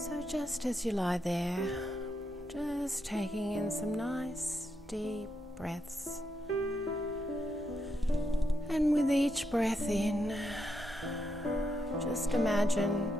So, just as you lie there, just taking in some nice deep breaths. And with each breath in, just imagine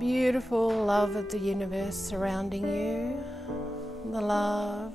beautiful love of the universe surrounding you, the love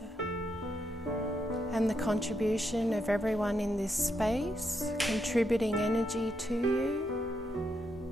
and the contribution of everyone in this space contributing energy to you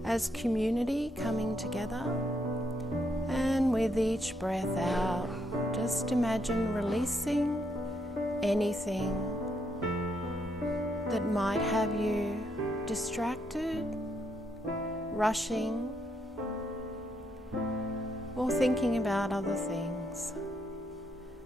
as community coming together. And with each breath out, just imagine releasing anything that might have you distracted, rushing, or thinking about other things.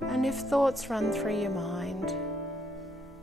And if thoughts run through your mind,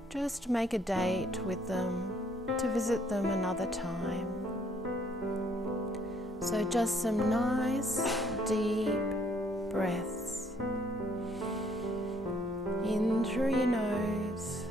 just make a date with them to visit them another time. So, just some nice deep breaths in through your nose,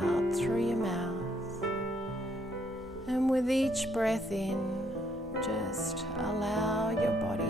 out through your mouth, and with each breath in, just allow your body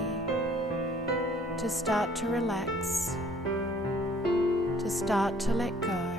to start to relax, to start to let go,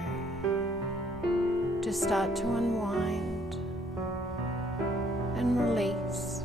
to start to unwind release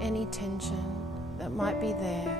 any tension that might be there.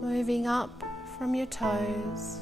Moving up from your toes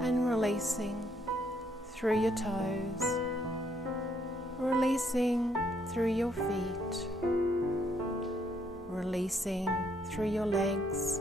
and releasing through your toes, releasing through your feet, releasing through your legs,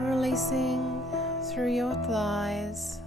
releasing through your thighs,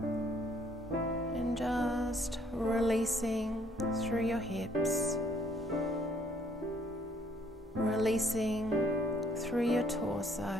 and just releasing through your hips, releasing through your torso.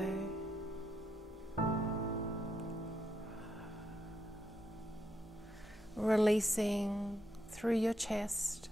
releasing through your chest,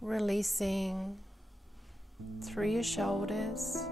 releasing through your shoulders,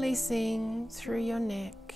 releasing through your neck.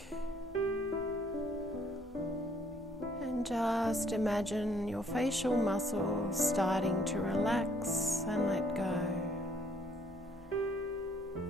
And just imagine your facial muscles starting to relax and let go.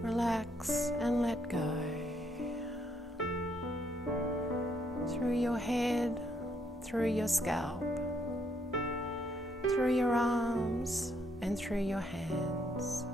Relax and let go. through your head, through your scalp, through your arms, and through your hands.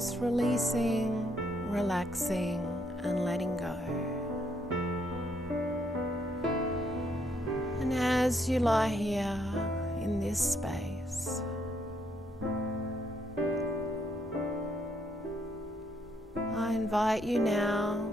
Just releasing, relaxing, and letting go. And as you lie here in this space, I invite you now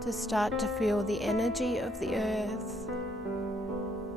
to start to feel the energy of the earth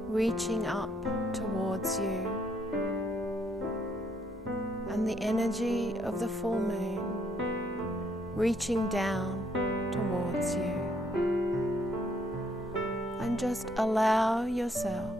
reaching up energy of the full moon reaching down towards you. And just allow yourself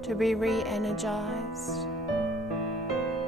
to be re energized,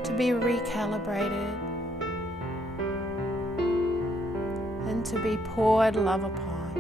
to be recalibrated, and to be poured love upon.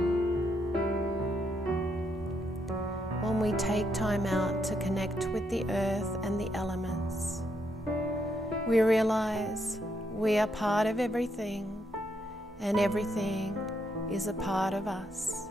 When we take time out to connect with the earth and the elements, we realize we are part of everything and everything is a part of us.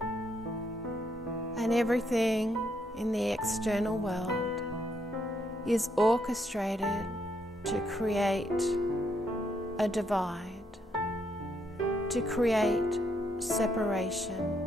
And everything in the external world is orchestrated to create a divide to create separation.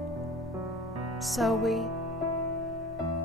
So we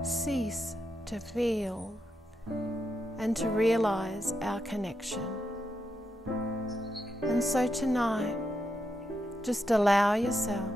cease to feel and to realize our connection. And so tonight, just allow yourself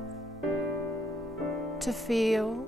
to feel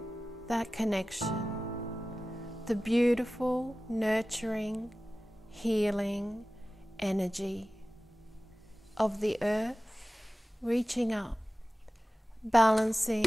that connection, the beautiful, nurturing, healing energy of the earth reaching up, balancing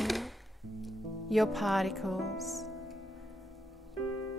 your particles,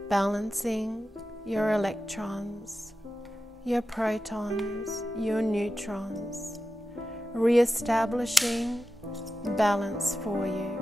balancing your electrons, your protons, your neutrons, re establishing balance for you,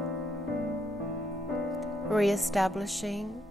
re establishing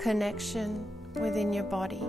connection within your body,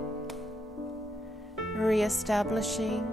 re establishing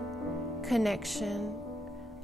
connection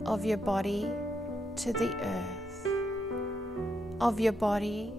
of your body to the earth, of your body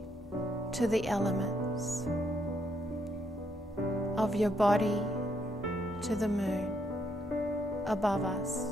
to the elements, of your body to the moon above us.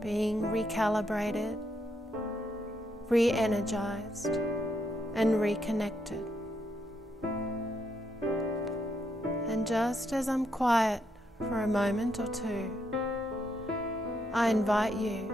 Being recalibrated, re energized, and reconnected. And just as I'm quiet for a moment or two, I invite you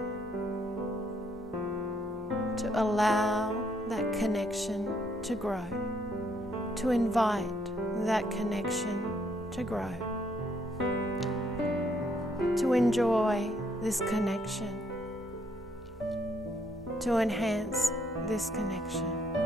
to allow that connection to grow, to invite that connection to grow, to enjoy this connection, to enhance this connection.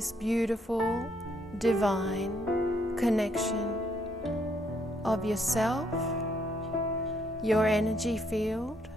This beautiful divine connection of yourself, your energy field,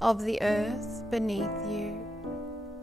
of the earth beneath you,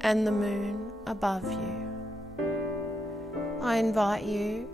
and the moon above you, I invite you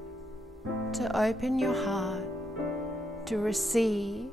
to open your heart to receive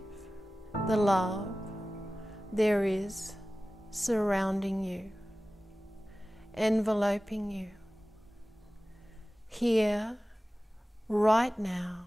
the love there is surrounding you, enveloping you. Here, right now,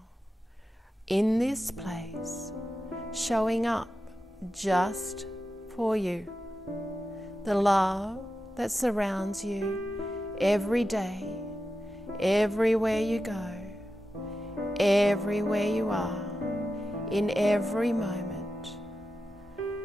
in this place, showing up just for you. The love that surrounds you every day, everywhere you go, everywhere you are, in every moment,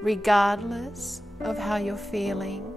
regardless of how you're feeling,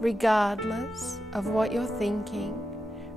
regardless of what you're thinking,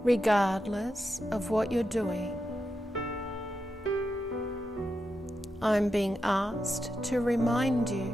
regardless of what you're doing. I'm being asked to remind you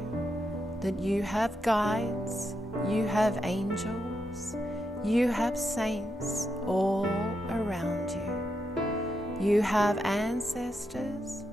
that you have guides, you have angels, you have saints all around you. You have ancestors,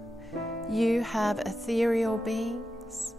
you have ethereal beings,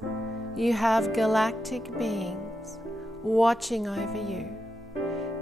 you have galactic beings watching over you,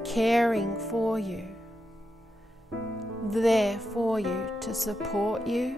caring for you, there for you to support you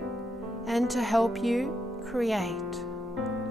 and to help you create,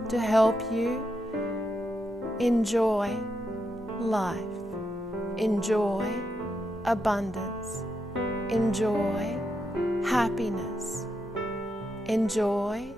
to help you enjoy life, enjoy abundance, enjoy happiness, enjoy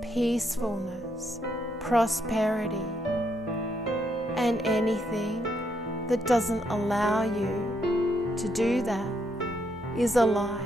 peacefulness, prosperity, and anything that doesn't allow you to do that is a lie.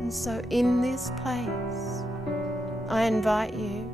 And so, in this place, I invite you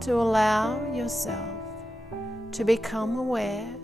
to allow yourself to become aware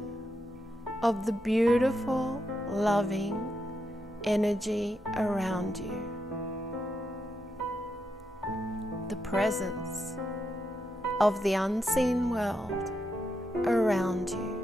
of the beautiful, loving energy around you. The presence of the unseen world around you,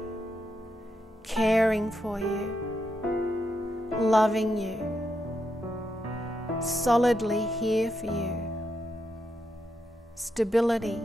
caring for you, loving you, solidly here for you, stability,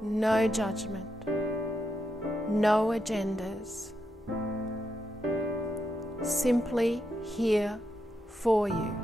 no judgment, no agendas, simply here for you,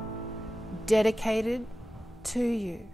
dedicated to you,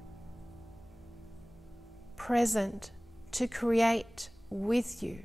present to create with you,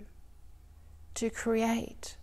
to create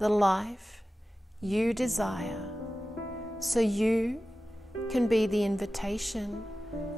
the life you desire, so you can be the invitation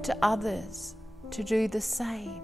to others to do the same.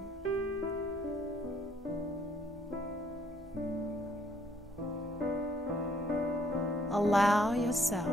Allow yourself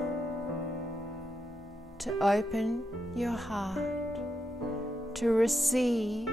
to open your heart to receive,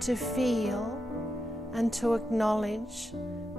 to feel, and to acknowledge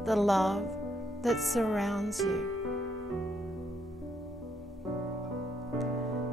the love that surrounds you.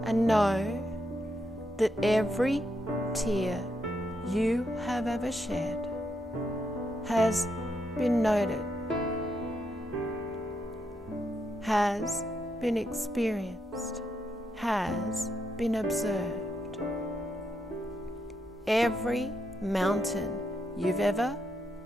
And know that every tear you have ever shed has been noted, has been experienced, has been observed. Every mountain you've ever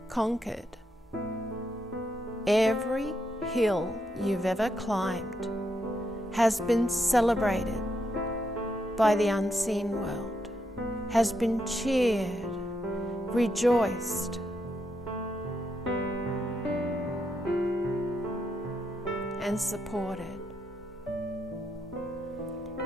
conquered, every hill you've ever climbed has been celebrated by the unseen world, has been cheered, rejoiced, and supported.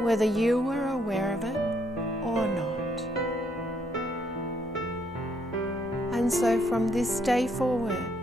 Whether you were aware of it or not. And so from this day forward,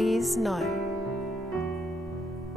please know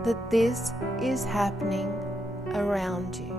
that this is happening around you.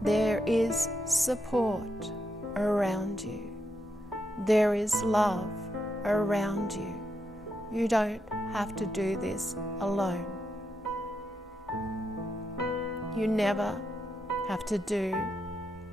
There is support around you. There is love around you. You don't have to do this alone. You never have to do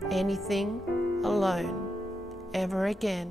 anything alone ever again.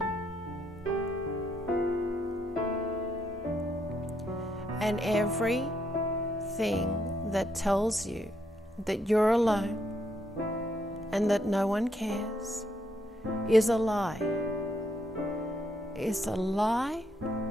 And everything that tells you that you're alone and that no one cares is a lie. It's a lie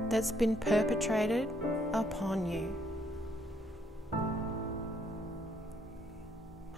that's been perpetrated upon you.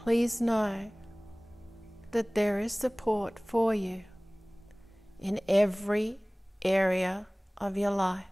Please know that there is support for you in every area of your life.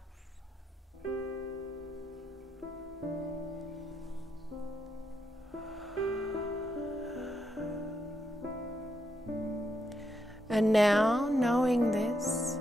And now, knowing this,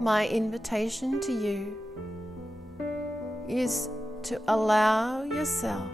my invitation to you is to allow yourself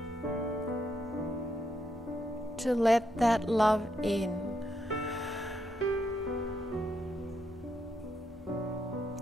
to let that love in.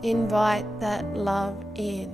Invite that love in.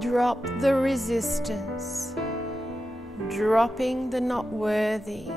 Drop the resistance, dropping the not worthy,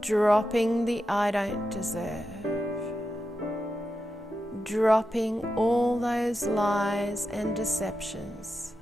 dropping the I don't deserve, dropping all those lies and deceptions,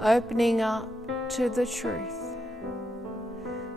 opening up to the truth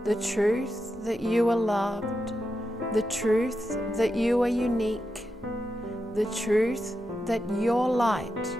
the truth that you are loved, the truth that you are unique, the truth that your light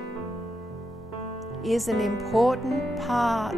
is an important part,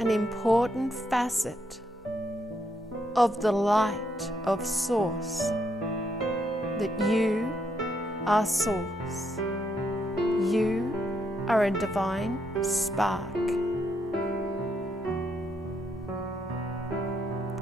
an important facet of the light of Source, that you are Source. You are a divine spark.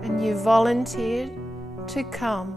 And you volunteered to come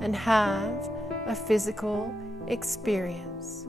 and have a physical experience.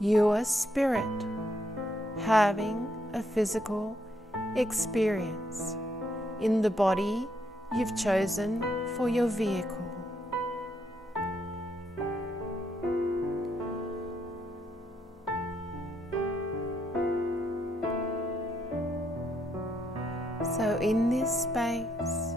You are spirit having a physical experience in the body you've chosen for your vehicle. So, in this space,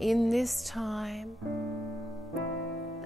in this time,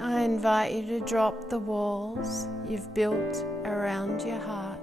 I invite you to drop the walls you've built around your heart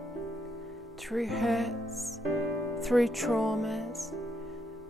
through hurts, through traumas,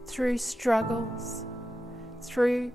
through struggles, through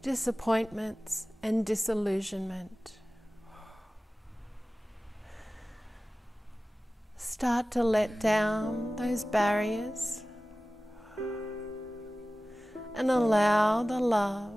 disappointments and disillusionment. Start to let down those barriers and allow the love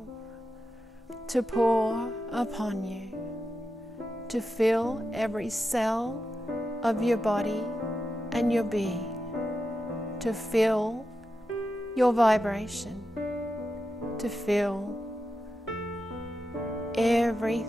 to pour upon you, to fill every cell of your body and your being, to feel your vibration, to feel every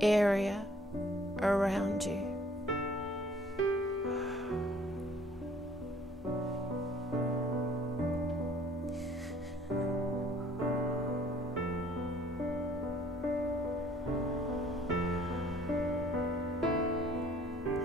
area around you.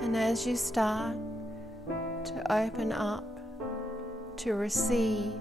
And as you start to open up to receive,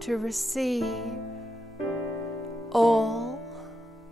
to receive all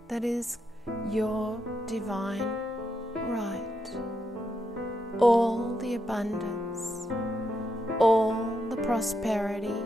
that is your divine right, all the abundance, all the prosperity,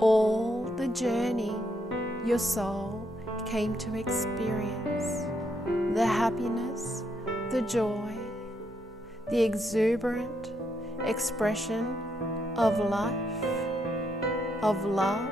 all the journey your soul came to experience the happiness, the joy, the exuberant expression of life, of love,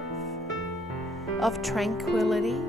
of tranquility,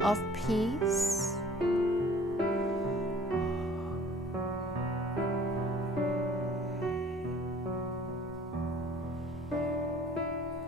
of peace.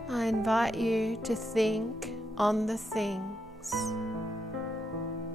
I invite you to think on the things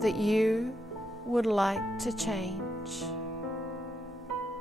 that you would like to change,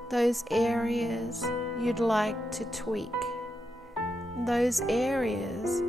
those areas you'd like to tweak, those areas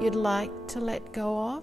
you'd like to let go of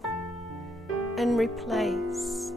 and replace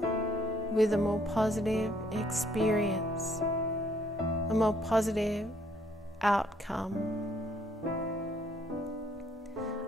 with a more positive experience, a more positive outcome,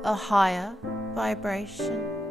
a higher vibration.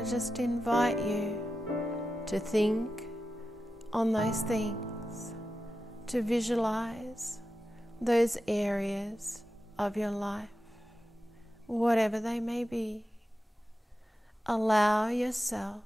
I just invite you to think on those things, to visualize those areas of your life, whatever they may be. Allow yourself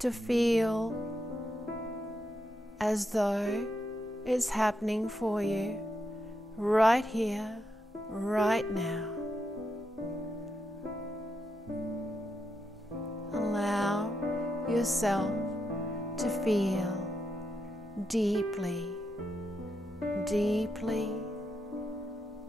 to feel as though it's happening for you right here, right now. Yourself to feel deeply, deeply,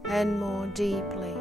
and more deeply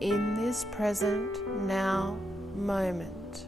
in this present now moment.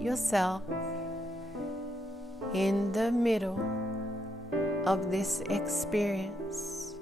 Yourself in the middle of this experience,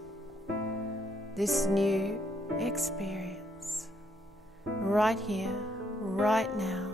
this new experience, right here, right now.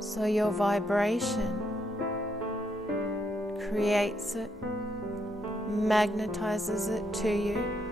So your vibration creates it, magnetizes it to you.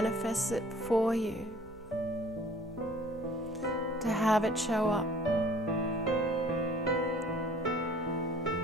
Manifests it for you to have it show up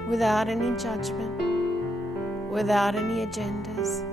without any judgment, without any agendas,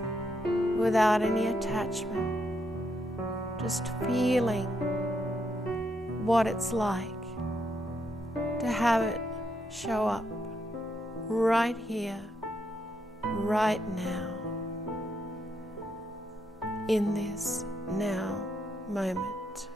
without any attachment, just feeling what it's like to have it show up right here, right now, in this now moment.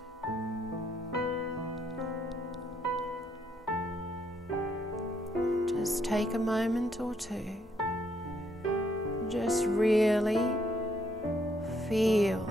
Just take a moment or two. Just really feel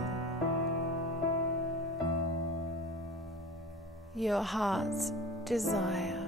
your heart's desire.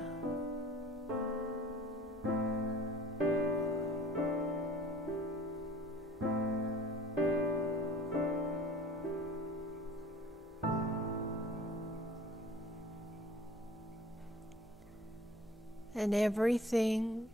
and everything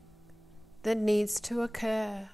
that needs to occur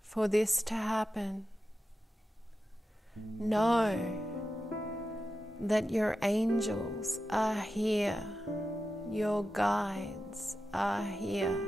for this to happen. Know that your angels are here, your guides are here,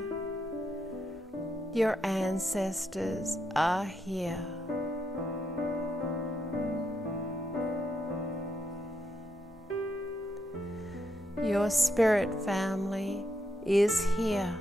your ancestors are here. Your spirit family is here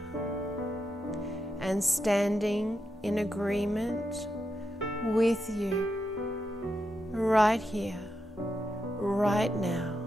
and standing in agreement with you right here, right now.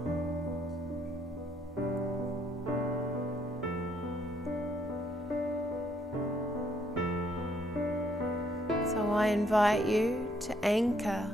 So I invite you to anchor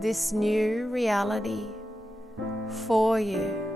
this new reality for you.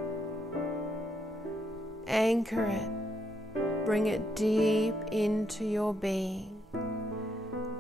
Anchor it, bring it deep into your being,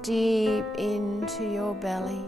deep into your belly.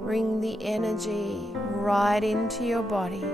Bring the energy right into your body,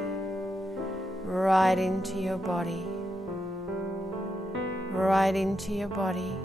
right into your body, right into your body.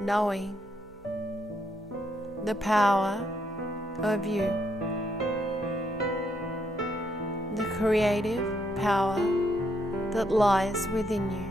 Knowing the power of you, creative power that lies within you.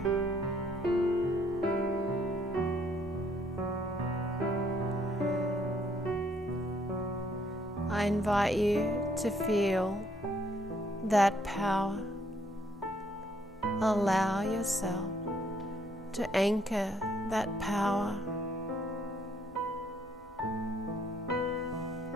I invite you to feel that power. Allow yourself to anchor that power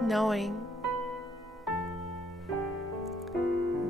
knowing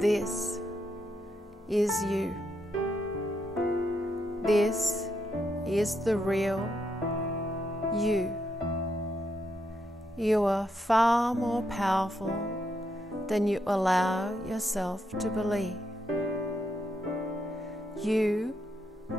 this is you. This is the real you. You are far more powerful than you allow yourself to believe. You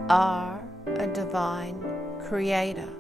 are a divine creator.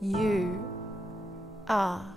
You are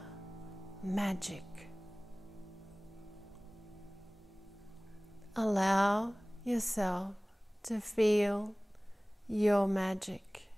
magic. Allow yourself to feel your magic,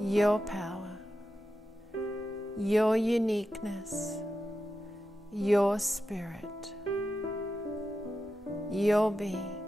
your power, your uniqueness, your spirit, your being.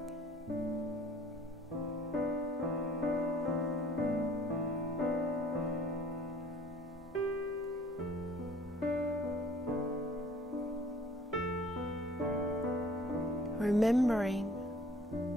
Remembering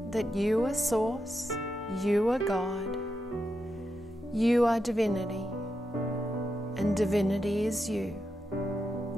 that you are Source, you are God, you are divinity, and divinity is you.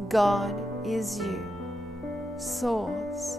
God is you. Source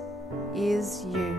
is you.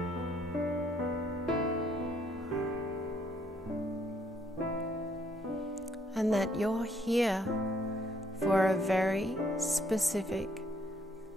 And that you're here for a very specific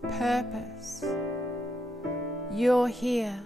purpose. You're here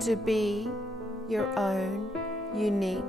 to be your own unique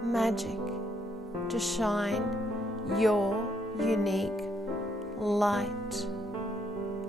magic, to shine your unique light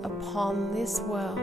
upon this world.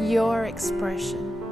Your expression,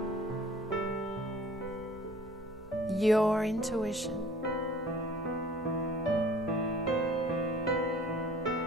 your intuition,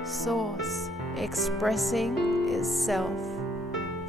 source expressing itself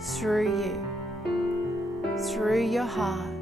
through you, through your heart,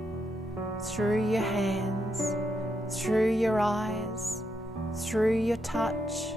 through your hands, through your eyes, through your touch,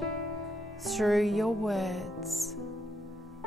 through your words,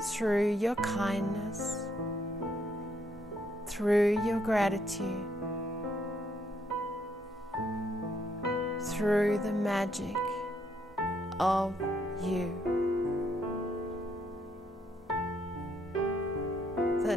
through your kindness, through your gratitude, through the magic of you.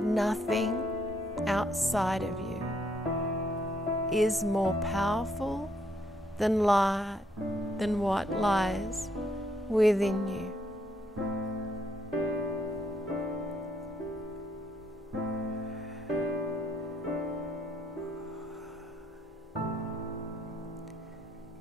Nothing outside of you is more powerful than, lie, than what lies within you.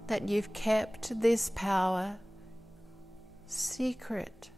That you've kept this power secret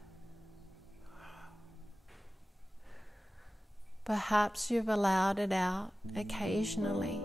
Perhaps you've allowed it out occasionally.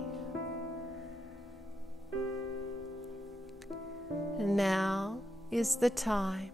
Now is the time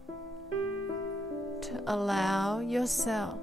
to allow yourself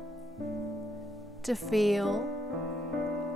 to feel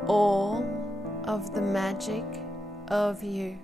all of the magic of you,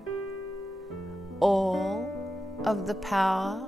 all of the power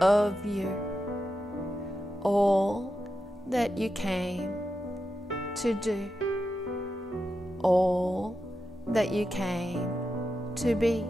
of you, all that you came to do, all that you came to be,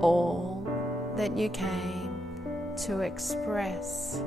all that you came to express,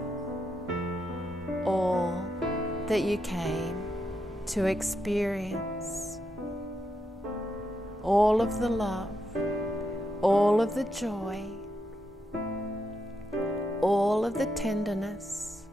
all that you came to experience, all of the love, all of the joy, all of the tenderness,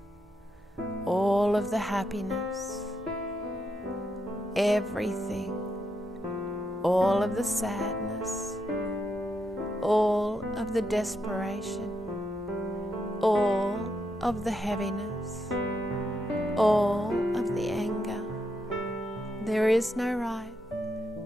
all of the happiness, everything, all of the sadness, all of the desperation, all of the heaviness, all of the anger. There is no right,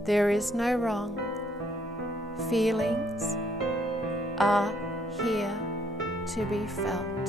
there is no wrong. Feelings are here to be felt.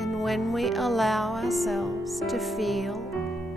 And when we allow ourselves to feel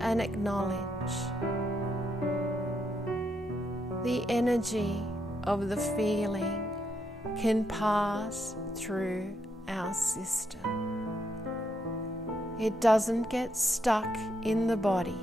and acknowledge the energy of the feeling can pass through our system. It doesn't get stuck in the body.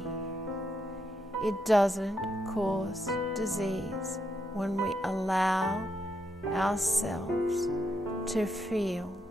It doesn't cause disease when we allow ourselves to feel.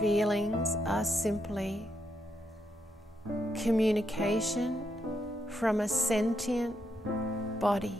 Feelings are simply communication from a sentient body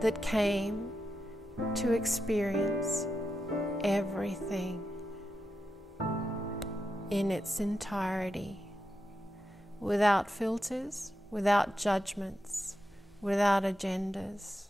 that came to experience everything in its entirety without filters, without judgments, without agendas.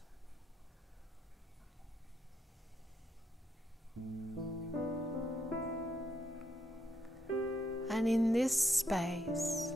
And in this space,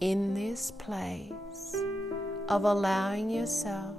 in this place of allowing yourself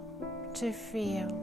to feel,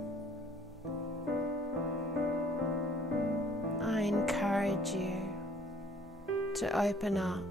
I encourage you to open up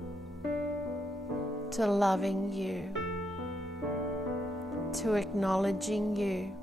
to loving you, to acknowledging you,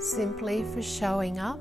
simply for showing up,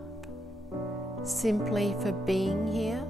simply for being here,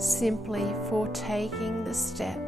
simply for taking the step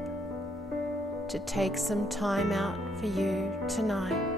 to take some time out for you tonight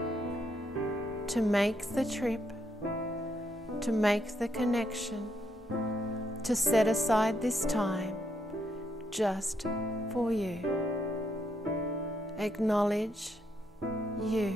to make the trip, to make the connection, to set aside this time just for you. Acknowledge you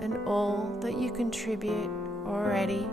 and all that you contribute already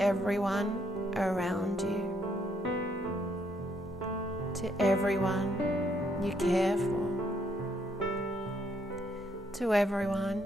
everyone around you, to everyone you care for, to everyone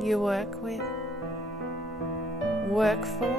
you work with, work for.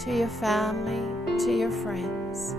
To your family, to your friends.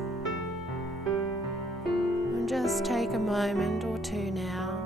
And just take a moment or two now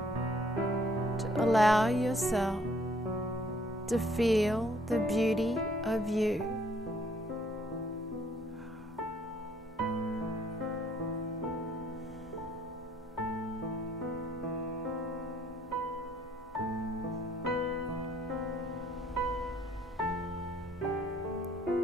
to allow yourself to feel the beauty of you.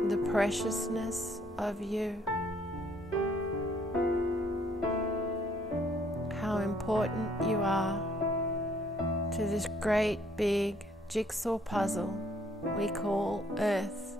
The preciousness of you. How important you are to this great big jigsaw puzzle we call Earth.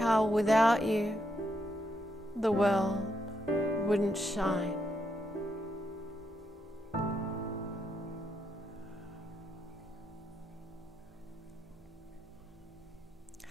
How without you the world wouldn't shine.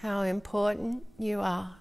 how important you are.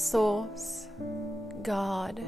Source, God,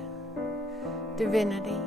Divinity,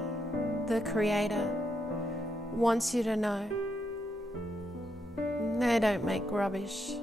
the Creator, wants you to know they don't make rubbish.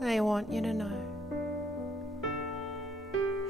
They want you to know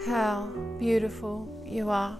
how beautiful you are,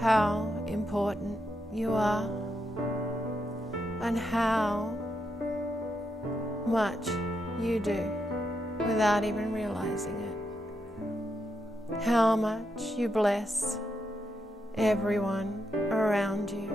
how important you are, and how much you do without even realizing it. How much you bless everyone around you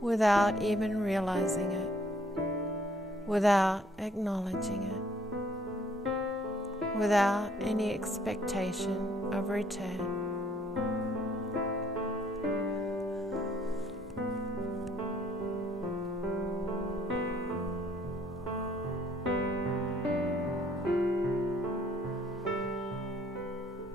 without even realizing it, without acknowledging it, without any expectation of return.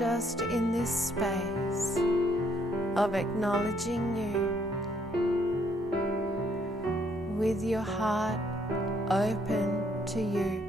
Just in this space of acknowledging you with your heart open to you,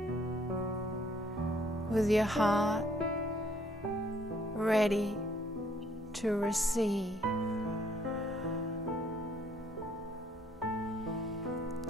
with your heart ready to receive.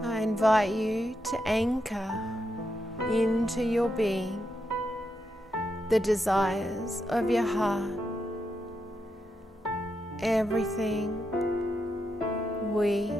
I invite you to anchor into your being the desires of your heart, everything we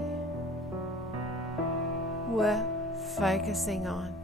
were focusing on,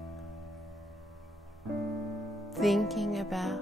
thinking about,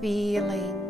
feeling.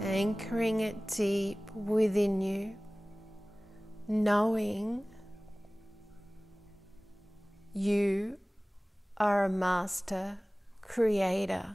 Anchoring it deep within you knowing you are a master creator.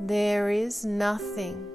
There is nothing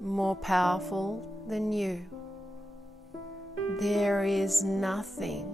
more powerful than you. There is nothing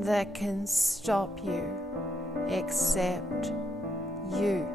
that can stop you except you.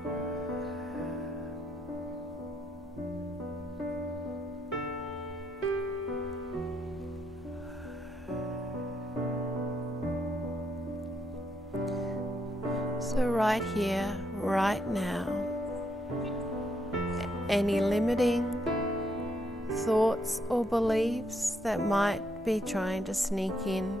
Be trying to sneak in,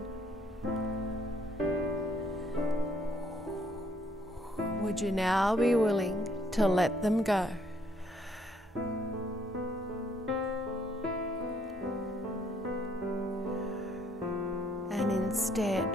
would you now be willing to let them go? And instead,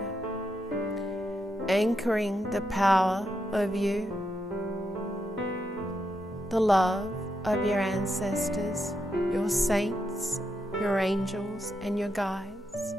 anchoring the power of you, the love of your ancestors, your saints, your angels, and your guides.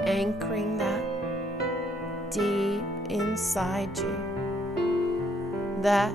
Anchoring that deep inside you. That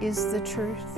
is the truth.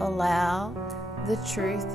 Allow the truth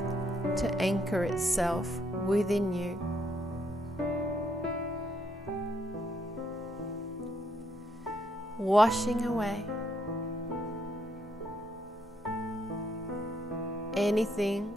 to anchor itself within you. washing away anything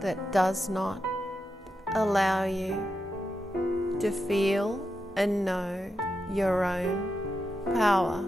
that does not allow you to feel and know your own power,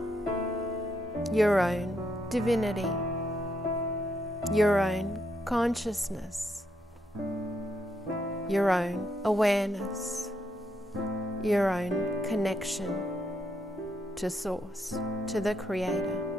your own divinity, your own consciousness, your own awareness your own connection to Source, to the Creator.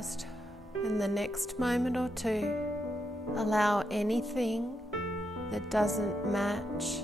Just in the next moment or two, allow anything that doesn't match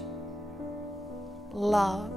love,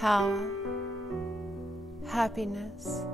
power, happiness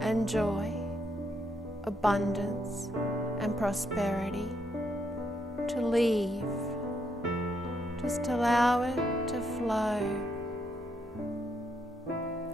and joy, abundance and prosperity to leave. Just allow it to flow.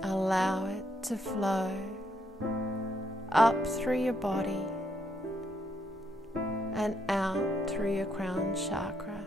Allow it to flow up through your body and out through your crown chakra,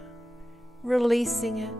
releasing it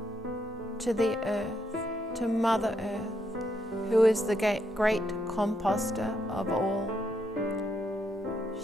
to the earth, to Mother Earth, who is the great composter of all.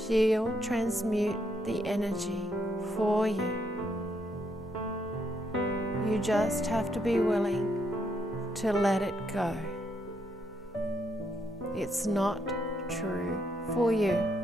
She'll transmute the energy for you. You just have to be willing to let it go. It's not true for you.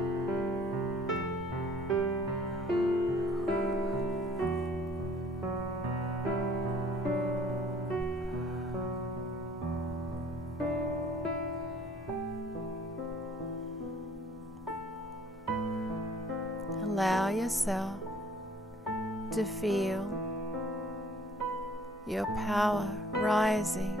Rising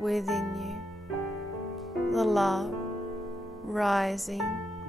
within you, the love rising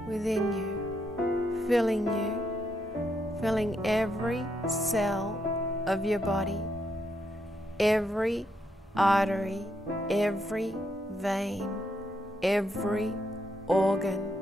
within you, filling you, filling every cell of your body, every artery, every vein, every organ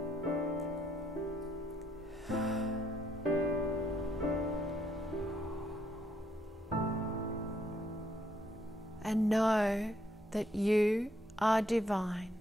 that you are divine.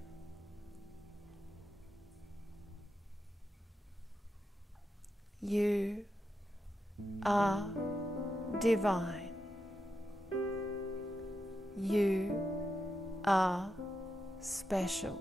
You are divine. You are special.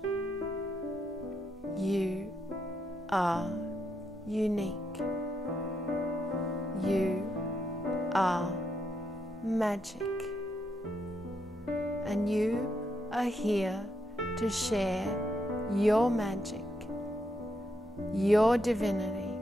You are unique. You are magic and you are here to share your magic, your divinity,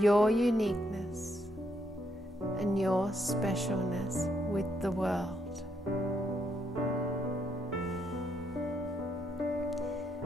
your uniqueness, and your specialness with the world.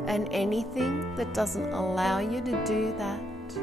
And anything that doesn't allow you to do that,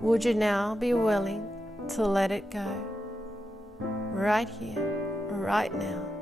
would you now be willing to let it go right here, right now?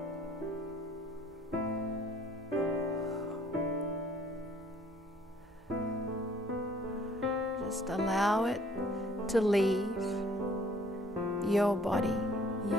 Just allow it to leave your body,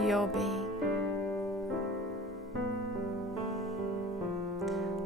your being.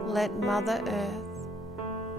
Let Mother Earth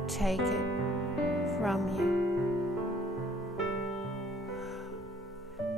take it from you.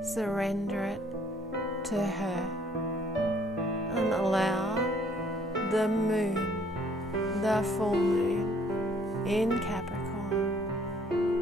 Surrender it to her and allow the moon, the full moon in Capricorn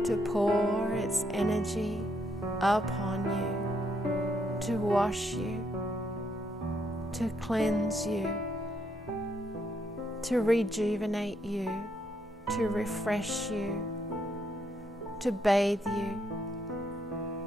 to pour its energy upon you, to wash you, to cleanse you, to rejuvenate you, to refresh you, to bathe you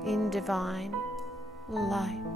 in divine light.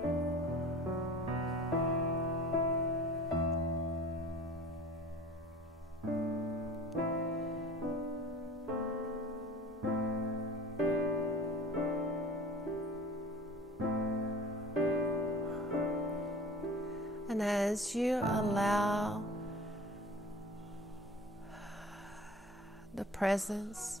The presence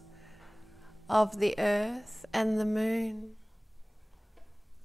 of the earth and the moon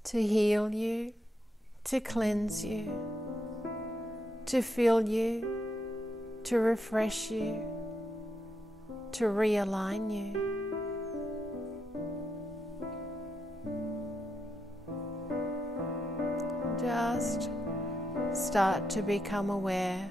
to heal you, to cleanse you, to fill you, to refresh you, to realign you. Just start to become aware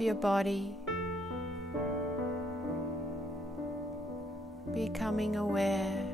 your body, becoming aware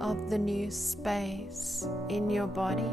of the new space in your body,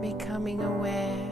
becoming aware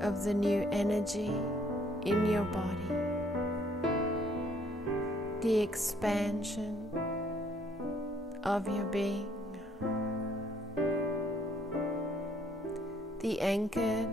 of the new energy in your body, the expansion of your being, the anchored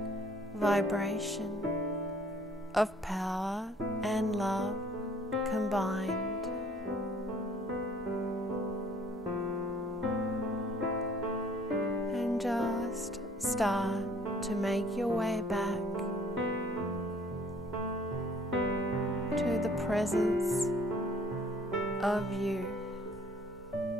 vibration of power and love combined. And just start to make your way back to the presence of you,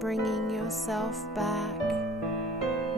bringing yourself back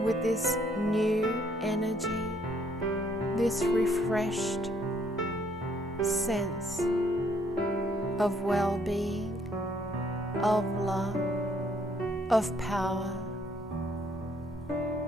with this new energy, this refreshed sense of well being, of love, of power.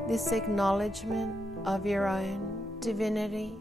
This acknowledgement of your own divinity,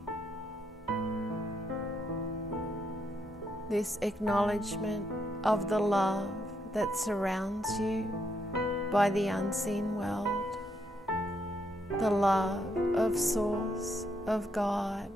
this acknowledgement of the love that surrounds you by the unseen world, the love of Source, of God,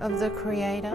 of the Creator.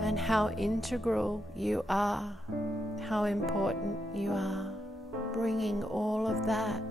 And how integral you are how important you are, bringing all of that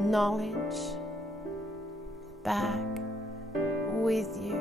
knowledge back with you.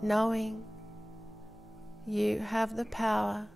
Knowing you have the power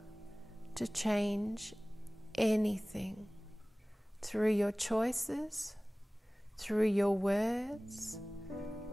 to change anything through your choices, through your words,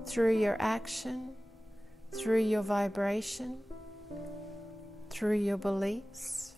through your action, through your vibration through your beliefs,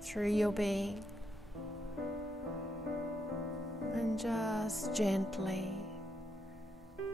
through your being, and just gently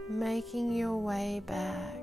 making your way back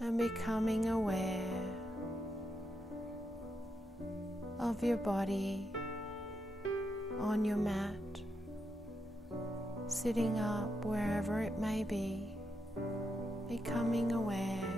and becoming aware of your body on your mat, sitting up wherever it may be becoming aware,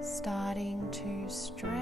starting to stretch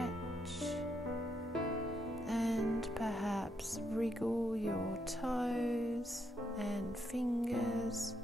and perhaps wriggle your toes and fingers,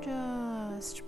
just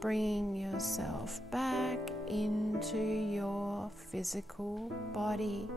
bringing yourself back into your physical body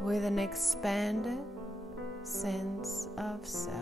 with an expanded sense of self.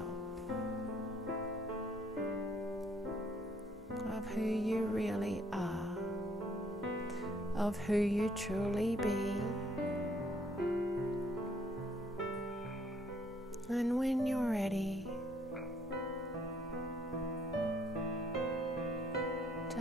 Of who you really are, of who you truly be. And when you're ready,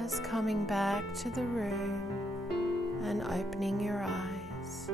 just coming back to the room and opening your eyes.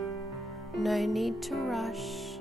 No need to rush.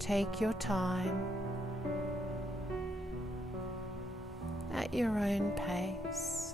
Take your time. at your own pace.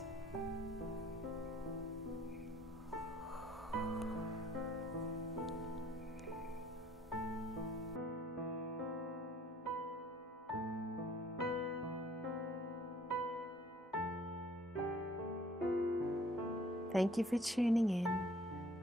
Thank you for tuning in.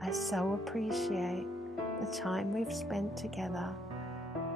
I so appreciate the time we've spent together,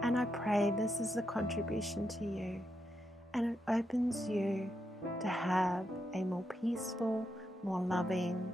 and I pray this is a contribution to you and it opens you to have a more peaceful, more loving,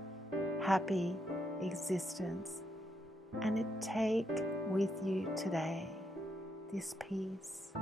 happy existence. And it take with you today this peace,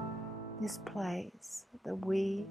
this place that we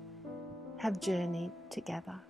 have journeyed together.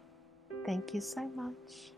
Thank you so much.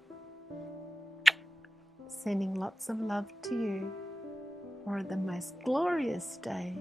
Sending lots of love to you for the most glorious day.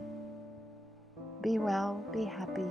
Be well, be happy,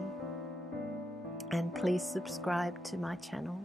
and please subscribe to my channel.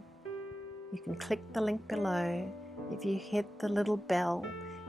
You can click the link below. If you hit the little bell,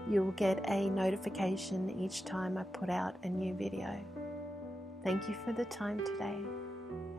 you'll get a notification each time I put out a new video. Thank you for the time today.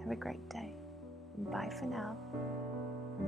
Have a great day. Bye for now.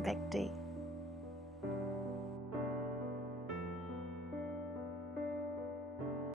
Bec D.